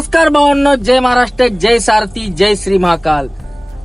नमस्कार भावांनो जय महाराष्ट्र जय सारथी जय श्री महाकाल.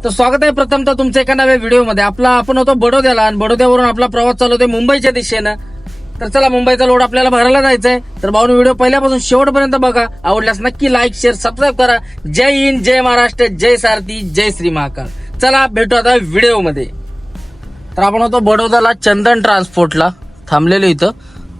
तर स्वागत आहे प्रथमतः तुमच्या एका नव्या व्हिडिओमध्ये. आपला आपण होतो बडोद्याला आणि बडोद्यावरून आपला प्रवास चालू होते मुंबईच्या दिशेनं. तर चला मुंबईचा लोड आपल्याला भरायला जायचंय. तर भाऊन व्हिडिओ पहिल्यापासून शेवटपर्यंत बघा. आवडल्यास नक्की लाईक शेअर सबस्क्राईब करा. जय हिंद जय महाराष्ट्र जय सारथी जय श्री महाकाल. चला भेटू आता व्हिडिओमध्ये. तर आपण होतो बडोद्याला चंदन ट्रान्सपोर्टला थांबलेलो इथं.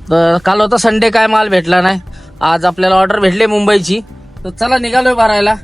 तर काल होता संडे काय माल भेटला नाही. आज आपल्याला ऑर्डर भेटली मुंबईची. तर चला निघालोय भरायला.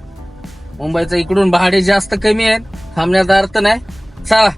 मुंबईचं इकडून भाडे जास्त कमी आहेत. थांबण्याचा अर्थ नाही. चला.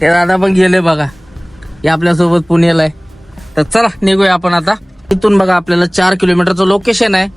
ते दादा पण गेले बघा. हे आपल्यासोबत पुण्याला आहे. तर चला निघूया आपण आता. इथून बघा आपल्याला चार किलोमीटरचं लोकेशन आहे.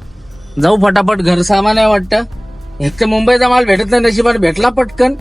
जाऊ फटाफट घर सामान आहे वाटतं. एक तर मुंबईचा माल भेटत नाही नशिबात भेटला पटकन.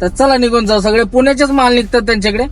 तर चला निघून जाऊ. सगळे पुण्याचेच माल निघतात त्यांच्याकडे.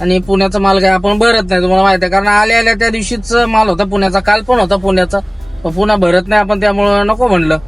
आणि पुण्याचा माल काय आपण भरत नाही तुम्हाला माहिती आहे. कारण आल्या आल्या त्या दिवशीच माल होता पुण्याचा काल पण होता पुण्याचा. पुन्हा भरत नाही आपण त्यामुळं नको म्हणलं.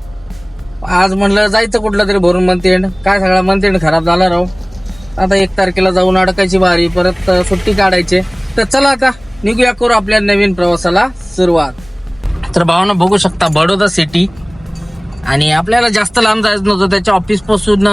आज म्हणलं जायचं कुठलं तरी भरून म्हणते काय सगळा म्हणते खराब झाला राहू आता एक तारखेला जाऊन अडकायची बारी परत सुट्टी काढायची. तर चला आता निघूया करू आपल्या नवीन प्रवासाला सुरुवात. तर भावना बघू शकता बडोदा सिटी. आणि आपल्याला जास्त लांब जायचं नव्हतं. त्याच्या ऑफिसपासून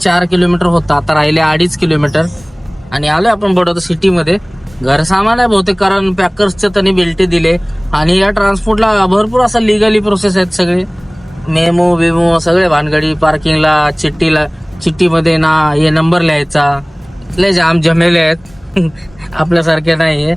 चार किलोमीटर होतं. आता राहिले अडीच किलोमीटर. आणि आलो आपण बडोदा सिटीमध्ये. घरसामान आहे बहुतेक कारण पॅकर्सचे त्यांनी बेल्टे दिले. आणि या ट्रान्सपोर्टला भरपूर असं लिगली प्रोसेस आहेत सगळे. मेमो बेमो सगळे भानगडी पार्किंगला चिठ्ठीला चिठ्ठीमध्ये ना हे नंबर लिहायचा. लय जाम जमेले आहेत. आपल्यासारखे नाही आहे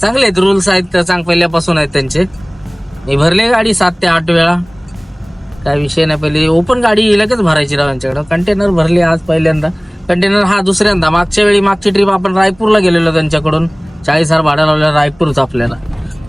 चांगले आहेत रूल्स आहेत चांग पहिल्यापासून आहेत त्यांचे. मी भरले गाडी सात ते आठ वेळा. काय विषय नाही पहिले ओपन गाडी लगेच भरायची राव यांच्याकडं. कंटेनर भरले आज पहिल्यांदा. कंटेनर हा दुसऱ्यांदा. मागच्या वेळी मागची ट्रिप आपण रायपूरला गेलेलो त्यांच्याकडून. चाळीस हजार भाडं लावलं रायपूरच आपल्याला.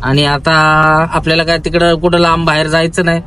आणि आता आपल्याला काय तिकडं कुठं लांब बाहेर जायचं नाही.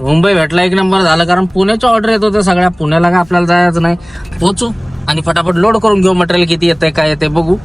मुंबई भेटला एक नंबर झालं कारण पुण्याच्या ऑर्डर येत होत्या सगळ्या. पुण्याला काय आपल्याला जायचं नाही. पोचू आणि फटाफट लोड करून घेऊ. मटेरियल किती येतंय काय येतंय बघू.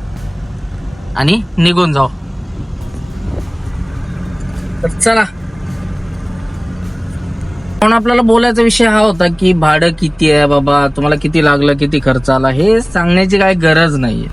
आणि निघून जाऊ. तर चला. पण आपल्याला बोलायचा विषय हा होता की भाडं किती आहे बाबा? तुम्हाला किती लागलं किती खर्च आला? हे सांगण्याची काय गरज नाहीये.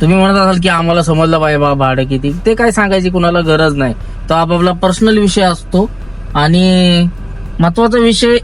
तुम्ही म्हणत असाल की आम्हाला समजलं पाहिजे बाबा भाडं किती? ते काय सांगायची कुणाला गरज नाही. तो आपापला पर्सनल विषय असतो. आणि महत्त्वाचा विषय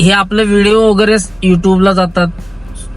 हे आपले व्हिडिओ वगैरे युट्यूबला जातात.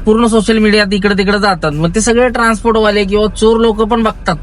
पूर्ण सोशल मीडियात इकडे तिकडे जातात. मग ते सगळे ट्रान्सपोर्टवाले किंवा चोर लोक पण बघतात.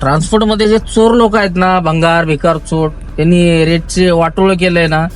ट्रान्सपोर्टमध्ये जे चोर लोक आहेत ना भंगार भिकार चोट त्यांनी रेटचे वाटोळ केलंय ना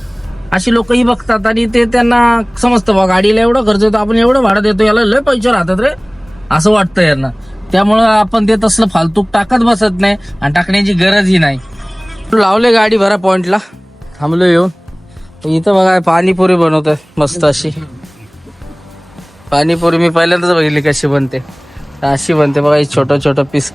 अशी लोकही बघतात आणि ते त्यांना समजतं बा गाडीला एवढं खर्च येतो आपण एवढं भाडं देतो याला लय पैसे राहतात रे. असं वाटतं यांना. त्यामुळं आपण ते तसलं फालतूक टाकत बसत नाही आणि टाकण्याची गरजही नाही. लावले गाडी भरा पॉइंटला. थांबलो येऊन. इथं बघा पाणीपुरी बनवत आहे मस्त अशी. पाणीपुरी मी पहिल्यांदाच बघितली कशी बनते. अशी बनते बघा छोटं छोटं पीस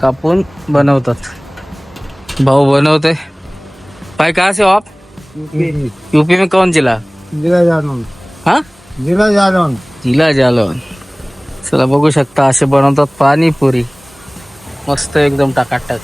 कापून बनवतात. भाऊ बनवते भाई कहाँ से हो आप? यूपी में। कौन जिला? जिला जालौन। हाँ? जिला जालौन। जिला जालौन। चला बघू शकता असे बनवतात पाणीपुरी मस्त एकदम टाकाटक।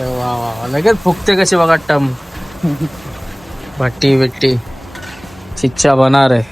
वा वा वा. लगेच फुकते कशी बघा टम। भट्टी बिट्टी। चिच्चा बना रे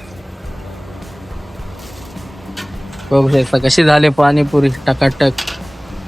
बघू शकता कशी झाले पाणीपुरी टकाटक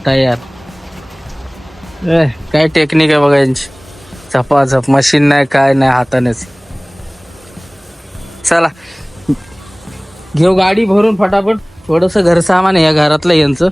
तयार। काय टेक्निक आहे बघा यांची. झपाझप मशीन नाही काय नाही हातानेच. चला. घेऊ गाडी भरून फटाफट. थोडस घर सामान आहे या घरातलं यांचं.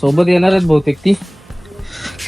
सोबत येणार आहेत बहुतेक ती.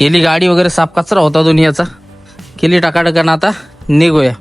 गेली गाडी वगैरे साफ कचरा होता दुनियाचा केली टाकाटकानं आता. निघूया.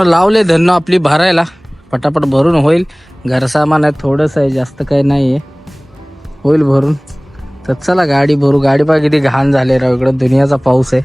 लावले धन्न आपली भरायला. पटापट भरून होईल. घर सामान आहे थोडंसं आहे जास्त काही नाही आहे होईल भरून. तर चला गाडी भरू. गाडी बघा किती घाण झाले राव. इकडं दुनियाचा पाऊस आहे.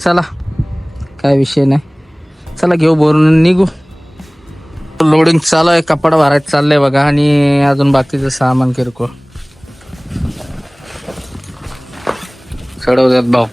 चला काय विषय नाही. चला घेऊ भरून निघू. लोडिंग चालू आहे. कपडा भरायचं चाललंय बघा. आणि अजून बाकीचं सामान किरकोळ. चढवतात भाऊ.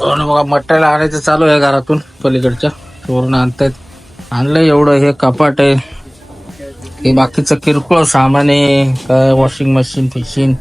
बघा मटेरियल आणायचं चालू आहे घरातून पलीकडच्या. वरून आणतायत. आणलं एवढं हे कपाट आहे. हे बाकीचं किरकोळ सामान आहे. काय washing machine fishing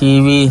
T V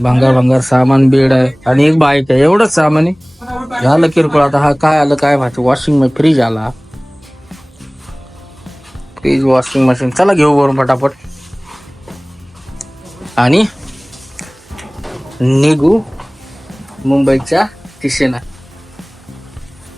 भंगार भंगार सामान बेड आहे. आणि एक बाईक आहे एवढंच सामान आहे. झालं किरकोळ आता हा काय आलं काय माहिती. वॉशिंग मशीन फ्रीज आला. फ्रीज वॉशिंग मशीन चला घेऊ वरून फटाफट आणि निघू. मुंबईच्या दिशेनं.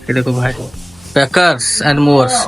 हे देखो भाई. पॅकर्स अँड मोअर्स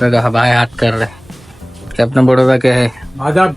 बघा हा भाई हात कर रहे कॅप्टन बडोदा के है. भाजप.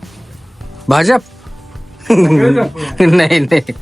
भाजप? नाही नाही.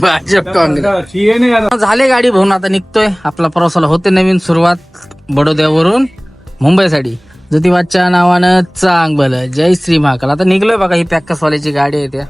भाजप काँग्रेस. झाले गाडी भाऊन आता निघतोय. आपला प्रवासाला होते नवीन सुरुवात बडोद्यावरून मुंबईसाठी. ज्योतिबाच्या नावानं चांग भलं. जय श्री महाकाल. आता निघलोय बघा ही पॅकसवाल्याची गाडी आहे त्या.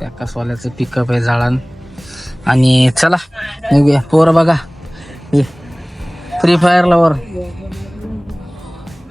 पॅकसवाल्याचं पिकअप आहे झाडान. आणि चला निघूया. पोरं बघा. Free fire lover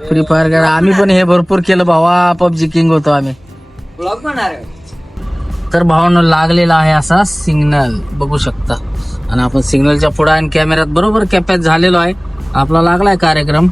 free fire करा. आम्ही पण हे भरपूर केलं भावा. पबजी किंग होतो आम्ही. तर भावानं लागलेला आहे असा सिग्नल बघू शकता. आणि आपण सिग्नलच्या पुढे आणि कॅमेऱ्यात बरोबर कॅप्यात झालेलो आहे. आपला लागलाय कार्यक्रम.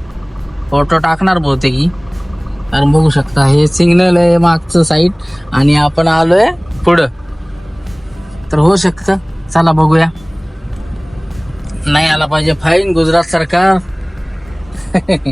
फोटो टाकणार बहुतेक. ही कारण बघू शकता हे सिग्नल आहे मागचं साईड आणि आपण आलोय पुढं. तर होऊ शकतं. चला बघूया. नाही आला पाहिजे फाईन गुजरात सरकार.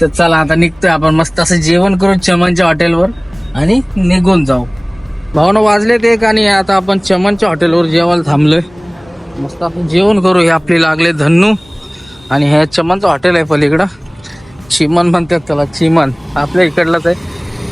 तर चला आता निघतोय आपण. मस्त असं जेवण करू चमनच्या हॉटेलवर आणि निघून जाऊ. भावना वाजलेत एक आणि आता आपण चमनच्या हॉटेलवर जेवायला थांबलोय. मस्त आपण जेवण करू हे आपले लागले धन्नू. आणि हे चमनचं हॉटेल आहे पलीकडं. चिमन म्हणतात त्याला चिमन. आपल्या इकडलाच आहे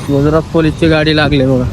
गुजरात पोलीसची गाडी लागली बघा.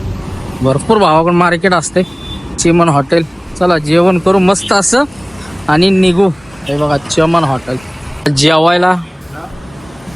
भरपूर भावाकडून मार्केट असते. चिमन हॉटेल. चला जेवण करू मस्त असं आणि निघू. हे बघा चमन हॉटेल. जेवायला.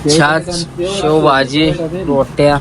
छाछ शेवभाजी रोट्या.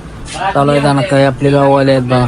चालू आहे ना काही आपले गाववाले आहेत बघा.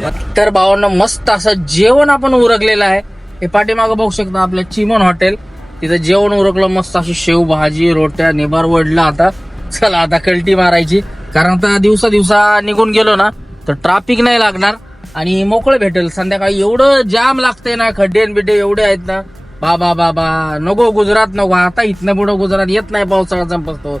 तर भावांना मस्त असं जेवण आपण उरकलेलं आहे. हे पाठीमागं बघू शकता आपल्या चिमन हॉटेल. तिथं जेवण उरकलं मस्त अशी शेव भाजी रोट्या निभार वडला आता. चला आता कल्टी मारायची. कारण आता दिवसा दिवसा निघून गेलो ना तर ट्राफिक नाही लागणार. आणि मोकळं भेटेल. संध्याकाळी एवढं जाम लागतंय ना खड्डे बिड्डे एवढे आहेत ना. बाबा बाबा नको गुजरात नको. आता इथनं पुढं गुजरात येत नाही पावसाळा संपतो.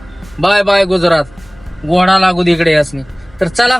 Bye bye Gujarat. गोडा लागू दे इकडे असणे तर चला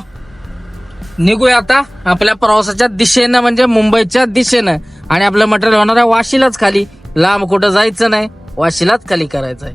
निघूया आता. आपल्या प्रवासाच्या दिशेनं म्हणजे मुंबईच्या दिशेनं. आणि आपलं मटेरियल होणार आहे वाशीलाच खाली. लांब कुठं जायचं नाही वाशीलाच खाली करायचं आहे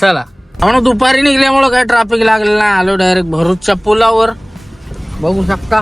चला. म्हणून दुपारी निघल्यामुळं काय ट्रॅफिक लागलं नाही. आलो डायरेक्ट भरूचच्या पुलावर. बघू शकता.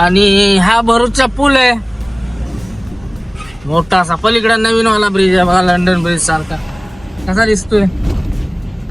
आणि हा भरूचचा पूल आहे. मोठा असा पलीकडे नवीन वाला ब्रिज आहे बघा लंडन ब्रिज सारखा. कसा दिसतोय?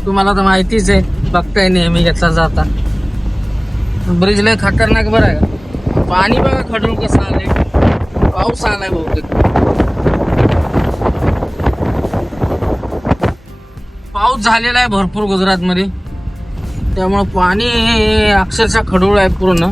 तुम्हाला तर माहितीच आहे. बघताय नेहमी घेतला जाता. ब्रिज लय खतरनाक बरं आहे. का पाणी बघा खडून कसं आलंय. पाऊस आलाय बहुतेक. पाऊस झालेला आहे भरपूर गुजरात मध्ये त्यामुळं पाणी अक्षरशः खडूळ आहे पूर्ण.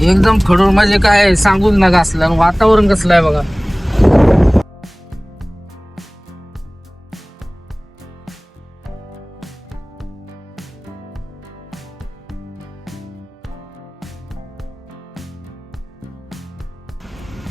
एकदम खडूळ. म्हणजे काय सांगूच नका असलं. आणि वातावरण कसलं आहे बघा.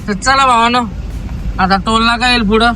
तर चला भावानं आता टोल नाका येईल पुढं.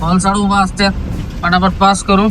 हॉल साड उभा असत्यात. पटापट पास करू.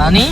आणि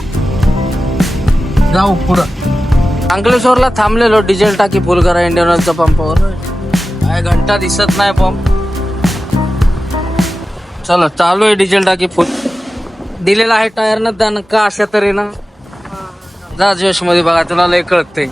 जाऊ पुढं. अंकलेश्वरला थांबलेलो डिझेल टाकी फुल करा इंडियन ऑइलच्या पंपावर काय घंटा दिसत नाही पंप चला चालू आहे डिझेल टाकी फुल दिलेला आहे टायर ना त्यानं का अशा तऱ्हेनं? जा जोशमध्ये बघा तुला लय कळते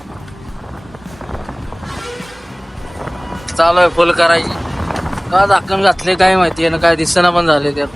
चालू आहे फुल करायची. का दाखवून घातले काय माहिती आहे ना काय दिसना पण झाले त्यात.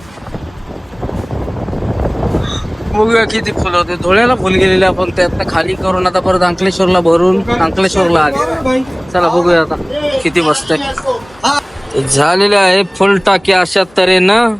बघूया किती फुलं होते. धुळ्याला फुल गेलेले आपण त्यातनं खाली करून आता परत अंकलेश्वरला भरून अंकलेश्वरला आले चला बघूया आता किती बसतंय झालेले आहे फुल टाकी अशा तऱ्हेनं.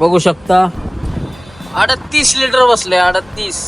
बघू शकता. अडतीस लिटर बसले अडतीस.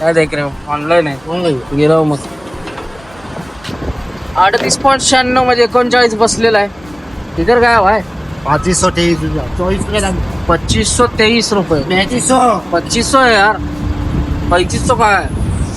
काय देख रे ऑनलाईन आहे. गेलो मग. अडतीस पॉईंट शहाण्णव म्हणजे एकोणचाळीस बसलेला आहे. इतर काय आहे. पच्चीस सौ तेईस चौबीस रुपये दाम. पच्चीस सौ तेईस रुपये. पैंतीस सौ पच्चीस सौ यार. पैतीस सौ काय?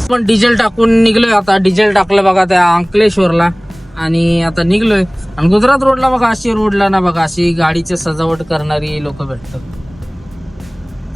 पण डिझेल टाकून निघलोय आता. डिझेल टाकलं बघा त्या अंकलेश्वरला. आणि आता निघलोय. आणि गुजरात रोडला बघा अशी रोडला ना बघा अशी गाडीची सजावट करणारी लोक भेटतात.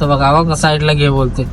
तर बघा बघा साईडला घे बोलते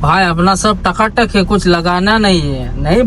भाई अपना सब टकाटक है कुछ लगाना नहीं है नहीं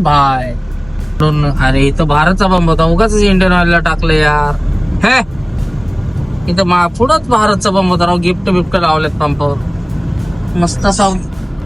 दोन- अरे इथं भारतचा बंब होता. उगाच इंडियन ऑइलला टाकलं यार. हे! इथं मा पुढंच भारतचा बंब होता. राव गिफ्ट बिफ्ट लावलेत पंपावर मस्त असा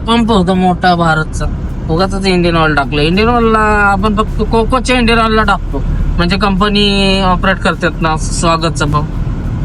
पंप होता मोठा भारतचा. उगाच इंडियन ऑइल टाकलं. इंडियन ऑइलला आपण फक्त कोकोच्या इंडियन ऑइलला टाकतो. म्हणजे कंपनी ऑपरेट करतात ना स्वागतचं पंप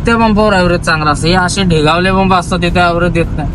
त्या पंपावर ॲव्हरेज चांगला असतं. हे असे ढेगावले पंप असतात तिथे ॲव्हरेज देत नाही.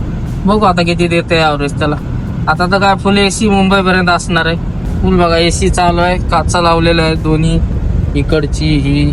बघू आता किती देते ॲव्हरेज त्याला. आता तर काय फुल ए सी मुंबईपर्यंत असणार आहे. फुल बघा ए सी चालू आहे. काचा लावलेला आहे दोन्ही. इकडची ही.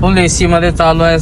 फुल ए सीमध्ये चालू आहे.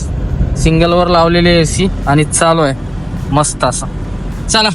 सिंगलवर लावलेली ए सी आणि चालू आहे. मस्त असं. चला.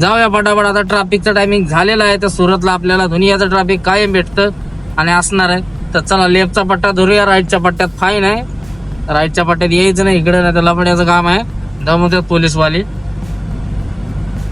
जाऊया पटापट. आता ट्रॅफिकचं टायमिंग झालेलं आहे. तर सुरतला आपल्याला दुनियाचं ट्रॅफिक कायम भेटतं आणि असणार आहे. तर चला लेफ्टचा पट्टा धरूया. राईटच्या पट्ट्यात फाईन आहे. राईटच्या पट्ट्यात यायचं नाही. इकडे नाही तर लपण्याचं काम आहे. दमवतात पोलीसवाली.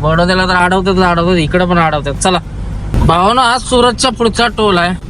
बडोद्याला तर अडवतात अडवतात इकडे पण अडवतात चला. भावना आज सुरतचा पुढचा टोल आहे.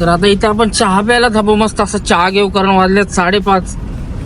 तर आता इथे आपण चहा प्यायला थांबू. मस्त असं चहा घेऊ कारण वाजलेत साडेपाच.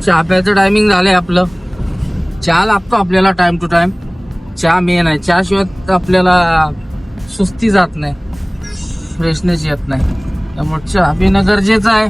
चहा प्यायचं टायमिंग झालंय आपलं. चहा लागतो आपल्याला टाइम टू टाइम चहा मेन आहे. चहाशिवाय आपल्याला सुस्ती जात नाही. फ्रेशनेस येत नाही. त्यामुळे चहा पिणं गरजेचं आहे.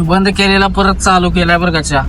बंद केलेला परत चालू केलाय बरं का चहा.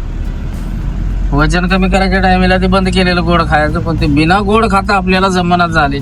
वजन कमी करायच्या टायमिला ते बंद केलेलं गोड खायचं पण ते बिना गोड खाता आपल्याला जमनात झाले.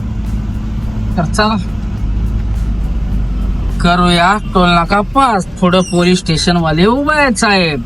तर चला. करूया टोल नाका पास. पुढं पोलीस स्टेशन वाले उभे आहेत साहेब.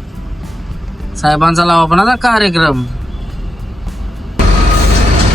साहेबांचा लावा पण आता कार्यक्रम.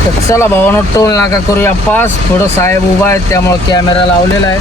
तर चला भावानो टोल नाका करूया पास. पुढं साहेब उभा आहेत त्यामुळे कॅमेरा लावलेला आहे.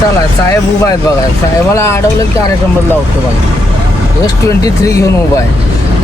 चला साहेब उभा आहेत बघा. साहेबाला अडवलं की कार्यक्रम बदला होतो बघा. एस ट्वेंटी थ्री घेऊन उभा आहे.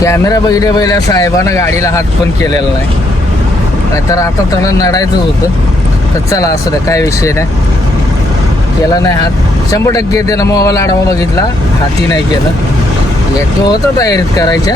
कॅमेरा बघितल्या पहिल्या साहेबानं गाडीला हात पण केलेला नाही. तर आता त्याला नडायचं होतं. तर चला असं द्या काय विषय नाही. केला नाही हात. शंभर टक्के त्यानं मोबाईल आडवा बघितला. हाती नाही केलं. येतो होतं तयारीत करायच्या.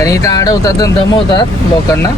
आणि इथं अडवतात आणि दमवतात लोकांना.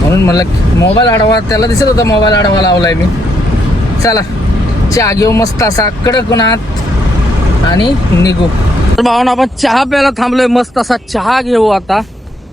म्हणून म्हणलं मोबाईल आडवा त्याला दिसत होता मोबाईल आडवा लावलाय मी. चला. चहा घेऊ मस्त असा कडक उन्हात आणि निघू. तर भावना आपण चहा प्यायला थांबलोय मस्त असा चहा घेऊ आता.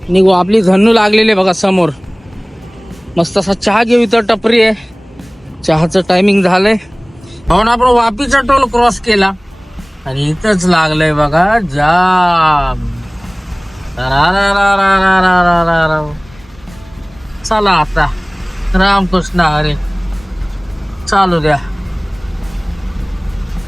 निघू आपली झन्नू लागलेली बघा समोर. मस्त असा चहा घेऊ इथं टपरी आहे. चहाचं टायमिंग झालंय. भावना आपण वापीचा टोल क्रॉस केला. आणि इथंच लागलंय बघा जाम. चला आता रामकृष्ण अरे चालू द्या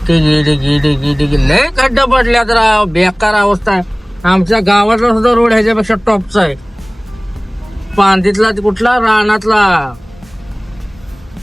गिडी गिडी गिडी डिगी लय खड्डा पडल्यात राव. बेकार अवस्था आहे. आमच्या गावातला सुद्धा रोड ह्याच्यापेक्षा टॉपचा आहे. पांदीतला ते कुठला? रानातला.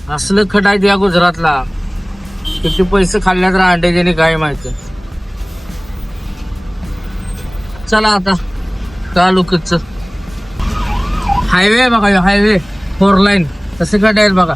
असलं खड आहे त्या गुजरातला. किती पैसे खाल्ल्यात रांडे त्याने काय माहिती. चला आता. तालुक्याच हायवे बघा हायवे. Four line. तसे खड्डे आहेत बघा.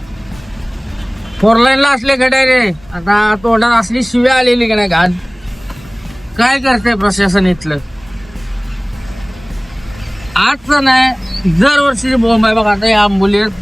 फोर लाईनला असले खड्डे रे. आता तोंडात असली शिव्या आलेली की नाही घाल काय करते प्रशासन इथलं? आजचं नाही दरवर्षी बोंब आहे बघा आता हे अँबुलन्स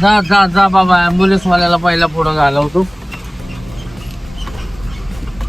जा जा जा बाबा अँबुलेन्सवाल्याला पहिला पुढं घालवतो.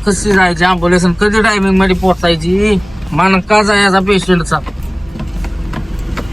कशी जायची अँबुलन्स कधी टायमिंगमध्ये पोचायची? मानका जायचा पेशंटचा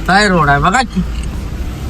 काय रोड आहे बघा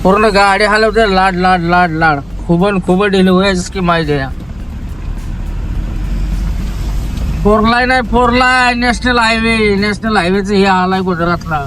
पूर्ण गाडी हलवते लाड लाड लाड लाड. खूबन खूब ढिले हुए जिसकी माहिती आहे फोर लाईन आहे four line national highway national हायवेचं हे आलाय गुजरातला।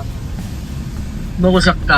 बघू शकता।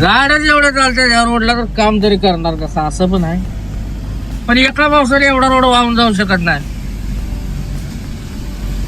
गाड्याच एवढ्या चालतात या रोडला तर काम तरी करणार कसं असं पण आहे. पण एका पावसाने एवढा रोड वाहून जाऊ शकत नाही.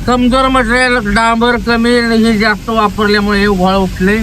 कमजोर मटेरियल डांबर कमी हे जास्त वापरल्यामुळे हे घोळ उठले.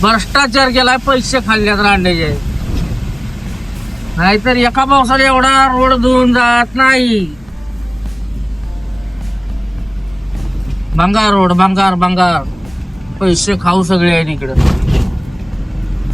भ्रष्टाचार केलाय पैसे खाल्ल्यात रांडेचे. नाहीतर एका पावसाला एवढा रोड धुवून जात नाही. भंगार रोड भंगार भंगार. पैसे खाऊ सगळे आहे इकडं.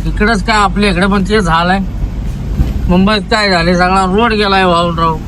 इकडंच काय आपल्या इकडे पण ते झालंय. मुंबईत काय झाले सगळा रोड गेलाय वाहून राहू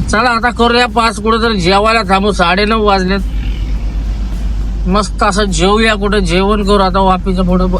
चला आता करूया पाच कुठं तर जेवायला थांबू साडे नऊ वाजलेत. मस्त असं जेवूया कुठं जेवण करू. आता वापीच्या पुढं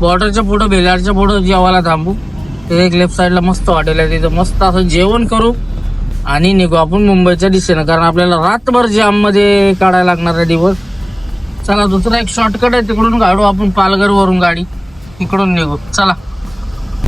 बॉर्डरच्या पुढं बेलारच्या पुढं जेवायला थांबू. तिथे एक लेफ्ट साईडला मस्त हॉटेल आहे. तिथं मस्त असं जेवण करू आणि निघू आपण मुंबईच्या दिशेनं. कारण आपल्याला रातभर जॅममध्ये काढायला लागणार आहे दिवस. चला दुसरा एक शॉर्टकट आहे. तिकडून काढू आपण पालघरवरून गाडी. तिकडून निघू. चला.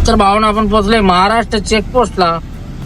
तर भावना आपण पोहोचलोय महाराष्ट्र चेकपोस्टला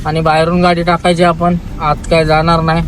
आणि बाहेरून गाडी टाकायची आपण. आत काय जाणार नाही.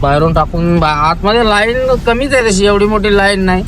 बाहेरून टाकून बा- आतमध्ये लाईन कमीच आहे तशी एवढी मोठी लाईन नाही.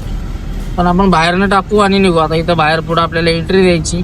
पण आपण बाहेरनं टाकू आणि निघू. आता इथं बाहेर पुढं आपल्याला एंट्री द्यायची.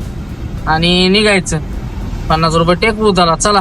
आणि निघायचं. पन्नास रुपये टेकवू त्याला चला.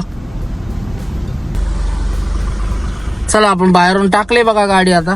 चला आपण बाहेरून टाकले बघा गाडी आता.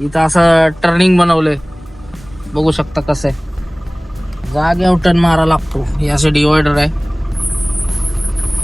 इथं असं टर्निंग बनवलंय. बघू शकता कसं आहे. जागेवर टर्न मारा लागतो. हे असे डिवायडर आहे.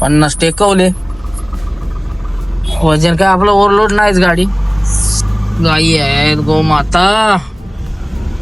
पन्नास टेकवले हो, वजन काय आपलं ओव्हरलोड नाहीच गाडी. गाई आहेत गोमाता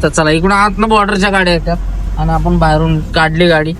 तर चला इकडून ना बॉर्डरच्या गाड्या येतात. आणि आपण बाहेरून काढली गाडी.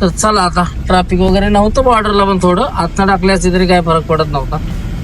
तर चला आता ट्रॅफिक वगैरे नव्हतं बॉर्डरला पण थोडं. आतनं टाकले असते तरी काही फरक पडत नव्हता.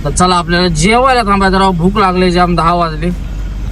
तर चला आपल्याला जेवायला थांबायचं. राव भूक लागली जाम दहा वाजले.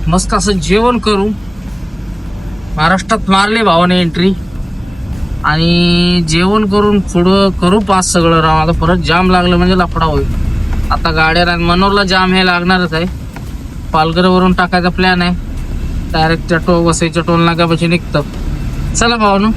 मस्त असं जेवण करू. महाराष्ट्रात मारले भावाने एंट्री आणि जेवण करून पुढं करू पास सगळं. राव आता परत जाम लागलं म्हणजे लफडा होईल. आता गाड्या मनोरला जाम हे लागणारच आहे. पालघरवरून टाकायचा प्लॅन आहे. डायरेक्ट त्या टो वसईच्या टोल नाक्यापाशी निघतं. चला भावानो.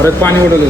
अरे पाणी उडवलं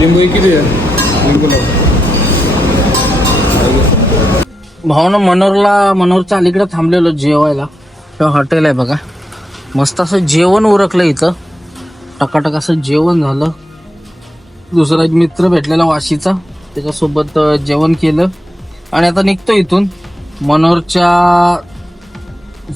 लिंबू किती लिंबू भावना मनोरला मनोरच्या अलीकडे थांबलेलो जेवायला. हॉटेल आहे बघा. मस्त असं जेवण उरकलं इथं. टकाटक असं जेवण झालं. दुसरा एक मित्र भेटलेला वाशीचा. त्याच्यासोबत जेवण केलं. आणि आता निघतो इथून. मनोरच्या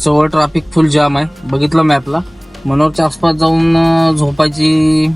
जवळ ट्रॅफिक फुल जाम आहे. बघितलं मॅपला मनोरच्या आसपास जाऊन झोपायची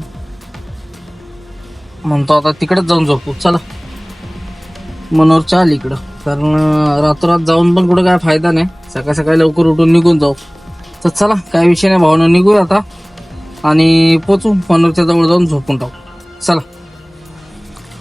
म्हणतो आता तिकडेच जाऊन झोपू. चला. मनोरच्या इकडं कारण अं, रातोरात जाऊन पण कुठं काय फायदा नाही. सकाळ सकाळी लवकर उठून निघून जाऊ. तर चला काय विषय नाही भावना. निघू आता. आणि पोचू मनोरच्या जवळ जाऊन झोपून टाकू चला.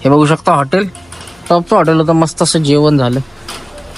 हे बघू शकता हॉटेल. टॉपचं हॉटेल होतं मस्त असं जेवण झालं.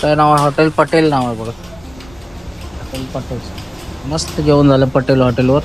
काय नाव आहे? हॉटेल पटेल नाव आहे बघा. हॉटेल पटेल. मस्त जेवण झालं पटेल हॉटेलवर.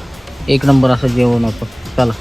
एक नंबर असं जेवण होतं. चला.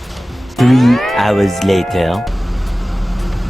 Three hours later.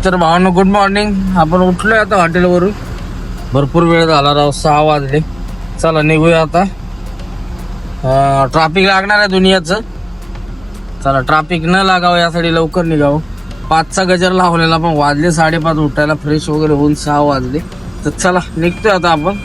तर भावांनो गुड मॉर्निंग आपण उठलोय आता हॉटेलवरून. भरपूर वेळ झाला राव सहा वाजले. चला निघूया आता. ट्रॅफिक लागणार आहे दुनियाचं. चला ट्रॅफिक न लागावं यासाठी लवकर निघावं. पाचचा गजर लावलेला पण वाजले साडेपाच उठायला फ्रेश वगैरे होऊन सहा वाजले. तर चला निघतोय आता आपण.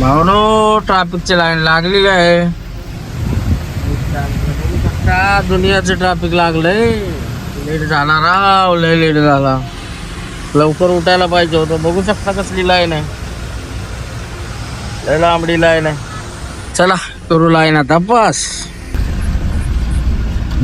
भावनो ट्रॅफिकची लाईन लागलेली आहे. का दुनियाचं ट्रॅफिक लागलंय. लेट झाला राव लय लेट झाला. लवकर उठायला पाहिजे होतं. बघू शकता कसली लाईन आहे. लय लांबडी लाईन आहे. चला करू लाईन आता. बस.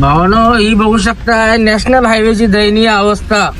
भावनो हो, ही बघू शकताय नॅशनल हायवेची दयनीय अवस्था.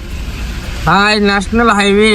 High national highway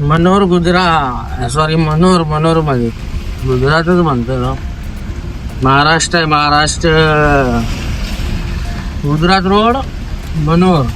Manohar Gujarat. Sorry Manohar मनोहरमध्ये गुजरातच म्हणतो ना. महाराष्ट्र आहे Maharashtra. Gujarat road Manohar.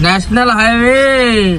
National highway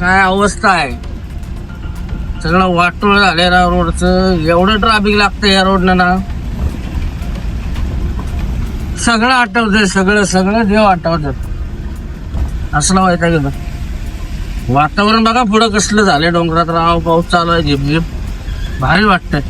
काय अवस्था आहे? सगळं वाटोळ झालंय ना रोडचं. एवढं ट्रॅफिक लागतं या रोडनं ना. सगळं आठवतंय सगळं सगळं देव आठवत असलं व्हायचं गेलं वातावरण बघा पुढं कसलं झालंय. डोंगरात राव पाऊस चालू आहे झिपझिप भारी वाटतंय.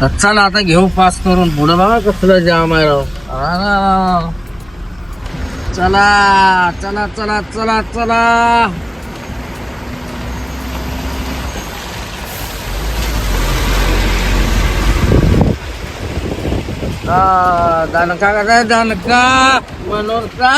तर चला आता घेऊ पास करून. पुढं बघा कसलं जाम आहे राव. चला चला चला चला चला. दानका का दानका मनोर का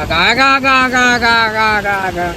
आगा आगा आगा आगा आगा आगा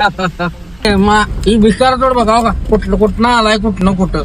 मा ही विचार जोड बघाव हो का? कुठलं कुठनं आलाय कुठनं कुठं?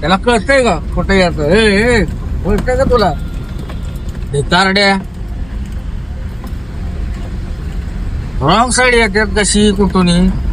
त्याला कळतंय का कुठं याचं? हे कळतंय का तुला? भिकारड्या. रॉंग साईड येतात कशी कुठूनही.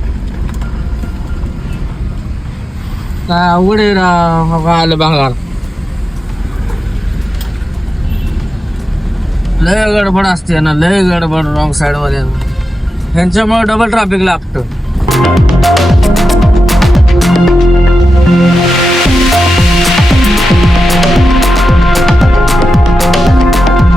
काय अवघड आहे रा बघा आलं भांगार लय गडबड असते ना लय गडबड रॉंग साईडमध्ये. ह्यांच्यामुळे डबल ट्रॅफिक लागतं.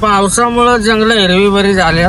पावसामुळं जंगलं हिरवी बरी झाल्या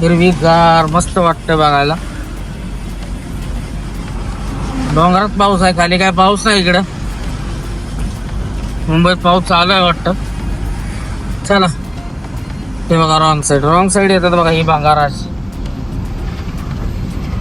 हिरवी गार मस्त वाटतं बघायला. डोंगरात पाऊस आहे खाली काय पाऊस नाही इकडं. मुंबईत पाऊस चालू आहे वाटतं. चला. ते बघा रॉंग साईड रॉंग साईड येतात बघा ही भांगाराज.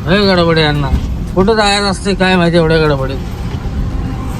हे गडबडी यांना. कुठं जायचं असते काय माहिती एवढ्या गडबडी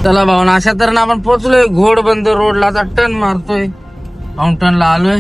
चला भावना अशा तर आपण पोचलोय घोडबंद रोडला आता टर्न मारतोय. माउंटनला आलोय.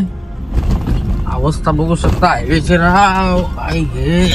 अवस्था बघू शकता. हायवेची राव आई घे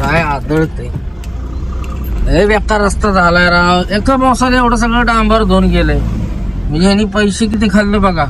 काय आदळते लय बेकार रस्ता झालाय राव. एका पावसाने एवढं सगळं डांबर धुवून गेलंय. म्हणजे यांनी पैसे किती खाल्ले बघा.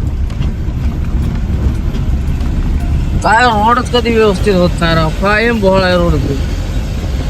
काय रोडच कधी व्यवस्थित होत नाही राव. कायम बोळ आहे रोड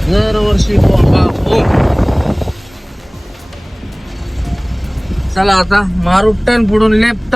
दरवर्षी हो. चला आता मारुट्टन पुढून लेफ्ट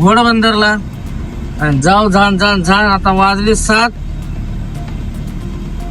घोडबंदरला. आणि जाऊ झाण जाण झाण आता वाजले सात.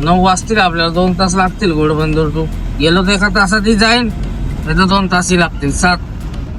नऊ वाजतील आपल्याला दोन तास लागतील घोडबंदर तू गेलो तर एका तासातही जाईन नाही तर दोन तासही लागतील. सात.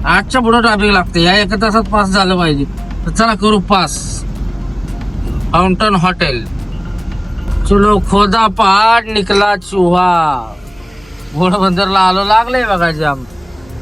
आठच्या पुढं ट्रॅफिक लागते. या एका तासात पास झालं पाहिजे. तर चला करू पास फाउंटन हॉटेल चलो खोदा पहाड निकला चुहा. घोडबंदरला आलो लागले बघा जाम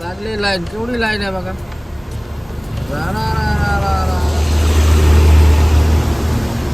लागले लाईन केवढी लाईन आहे बघा रा रा रा रा रा रा.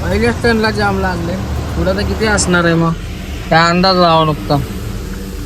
पहिल्या स्टँडला जाम लागले. पुढं तर किती असणार आहे मग? त्या अंदाज लावा नुकता.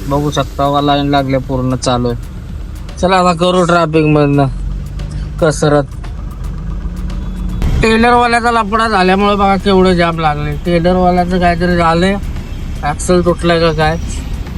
बघू शकता बघा लाईन लागले पूर्ण चालू आहे. चला आता करू ट्रॅफिक मधनं. कसरत. टेलरवाल्याचा लपडा झाल्यामुळे बघा केवढं जाम लागले. टेलरवाल्याचं काहीतरी झालंय. ॲक्सल तुटलं का काय?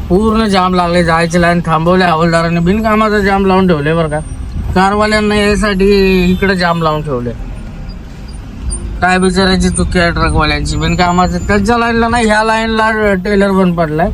पूर्ण जाम लागले. जायची लाईन थांबवले. हवालदाराने बिनकामाचा जाम लावून ठेवले बरं का. कारवाल्यांना यासाठी इकडे जाम लावून ठेवले. काय बिचारायची चुकी आहे ट्रकवाल्यांची बिनकामाचं त्यांच्या लाईनला नाही ह्या लाईनला टेलर बंद पडलाय.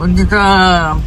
पण तिथं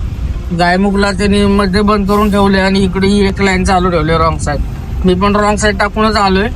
गायमुखला त्यांनी मध्ये बंद करून ठेवले आणि इकडे एक लाईन चालू ठेवली रॉंग साईड. मी पण रॉंग साईड टाकूनच आलोय.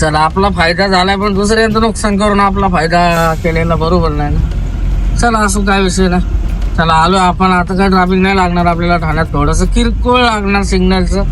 चला आपला फायदा झालाय पण दुसऱ्यांचं नुकसान करून आपला फायदा केलेला बरोबर नाही ना. चला असो काय विषय नाही. चला आलो आपण. आता काय ट्रॅफिक नाही लागणार आपल्याला ठाण्यात. थोडंसं किरकोळ लागणार सिग्नलचं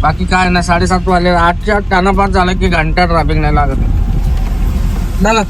बाकी काय नाही साडेसात वाजले. आठच्या आठ पाच झालं की घंटा ट्रॅफिक नाही लागत. झालं.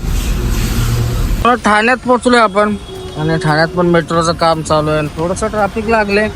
ठाण्यात पोचलोय आपण. आणि ठाण्यात पण मेट्रोचं काम चालू आहे. थोडंसं ट्रॅफिक लागले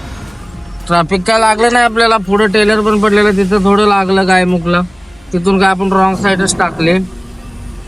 ट्रॅफिक काय लागलं नाही आपल्याला. पुढे टेलर पण पडलेलं तिथं थोडं लागलं गायमुखला मुकलं. तिथून काय आपण रॉंग साईडच टाकले.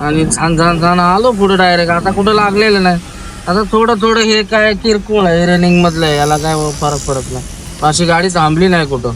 आणि छान छान छान आलो पुढे डायरेक्ट आता कुठं लागलेलं नाही. आता थोडं थोडं हे काय किरकोळ आहे. रनिंगमधलं आहे. याला काय फरक पडत नाही. अशी गाडी थांबली नाही कुठं.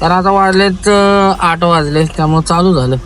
तर आता वाजलेत आठ वाजले त्यामुळे चालू झालं.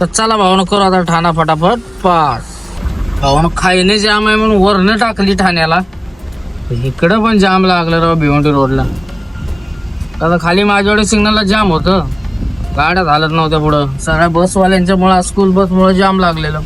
तर चला भावनं करू आता ठाणा फटाफट. पास. भावनं खायने जाम आहे म्हणून वरनं टाकली ठाण्याला. इकडं पण जाम लागलं राव भिवंडी रोडला. आता खाली माझ्याकडे सिग्नलला जाम होतं. गाड्या झालत नव्हत्या पुढं. सगळ्या बसवाल्यांच्यामुळं स्कूल बसमुळे जाम लागलेलं.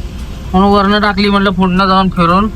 म्हणून वरनं टाकली म्हटलं पुन्हा जाऊन फिरून.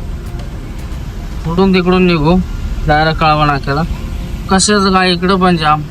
कुठून तिकडून निघू. डायरेक्ट कळवा नाक्याला. कसेच काय इकडं पण जाम.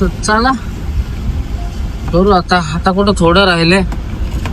तर चला. करू आता. आता कुठं थोडं राहिले.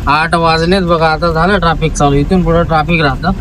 आठ वाजलेत बघा. आता झालं ट्रॅफिक चालू. इथून पुढं ट्रॅफिक राहतं.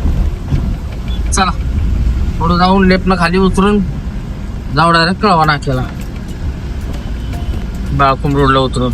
चला. पुढं जाऊन लेफ्टनं खाली उतरून जाऊ डायरेक्ट कळवा नाक्याला बाळकुम रोडला उतरून.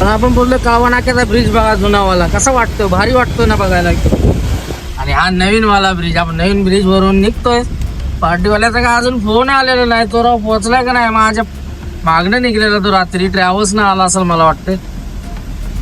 तर आपण बोललो कावा नाक्याचा ब्रिज बघा जुनावाला. कसा वाटतो? भारी वाटतो ना बघायला आणि हा नवीन वाला ब्रिज आपण नवीन ब्रिज वरून निघतोय. पार्टीवाल्याचा काय अजून फोन आलेला नाही. तो राव पोहोचला का नाही? माझ्या मागणं निघलेला तो रात्री. ट्रॅव्हल्स ना आला असेल मला वाटते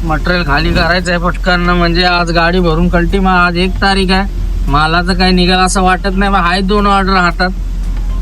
मटेरियल खाली करायचं आहे पटकन. म्हणजे आज गाडी भरून कल्टी मग आज एक तारीख आहे. मला तर काही निघाल असं वाटत नाही. मग आहे दोन ऑर्डर हातात.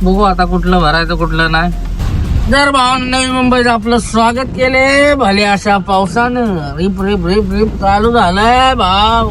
बघू आता कुठलं भरायचं कुठलं नाही. जर भावानं नवी मुंबईत आपलं स्वागत केले. भले अशा पावसानं. रिप रिप रिप रिप चालू झालंय भाव.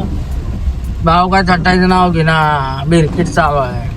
भाव काय थट्टायचं नाव घे बिरकिट बिरकीट चालू आहे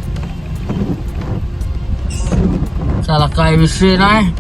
चला काय विषय नाही.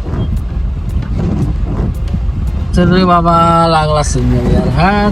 चल रे बाबा लागला सिग्नल यार. हा?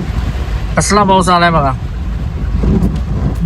कसला पाऊस आलाय बघा.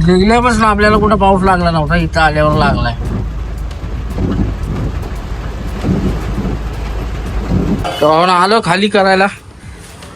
निघल्यापासून आपल्याला कुठं पाऊस लागला नव्हता इथं आल्यावर लागलाय. तर आलो खाली करायला.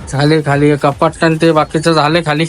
झाले खाली कपाट आणि ते बाकीचं झाले खाली.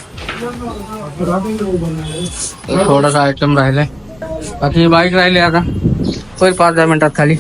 थोडासा आयटम राहिलाय. बाकी बाईक राहिली आता. होईल पाच दहा मिनिटात खाली.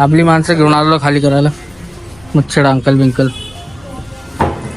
आपली माणसं घेऊन आलो खाली करायला. मुच्छड अंकल बिंकल.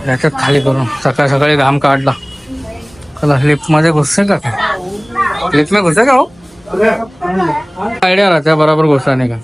याच्यात खाली करून सकाळ सकाळी घाम काढला. चला लिफ्टमध्ये घुसते का काय? लिफ्टमध्ये घुसते का हो? आयडिया राहत्या बरोबर घुसा नाही का?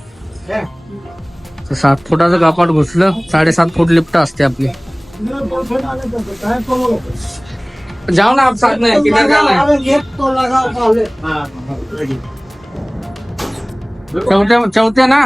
तर सात फुटाचं कापड घुसलं साडेसात फूट लिफ्ट असते आपली. जाऊ ना आप साथ में किधर जाना है? चौथ्या चौथ्या ना?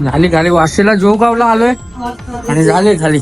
झाली खाली. वाशीला जोगावला आलोय. आणि झाले खाली.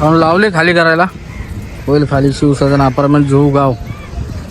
म्हणून लावले खाली करायला. होईल खाली शिवसदन अपार्टमेंट जोऊ गाव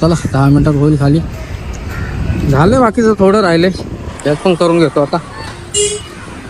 चला दहा मिनिटात होईल खाली. झालं बाकीचं थोडं राहिले. त्यात पण करून घेतो आता.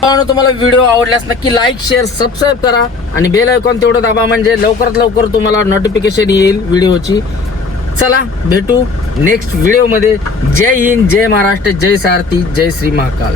तुम्हाला व्हिडिओ आवडल्यास नक्की लाईक शेअर सबस्क्राईब करा. आणि बेल आयकॉन तेवढं दाबा म्हणजे लवकरात लवकर तुम्हाला नोटिफिकेशन येईल व्हिडिओची चला भेटू नेक्स्ट व्हिडिओमध्ये जय हिंद जय महाराष्ट्र जय सारथी जय श्री महाकाल.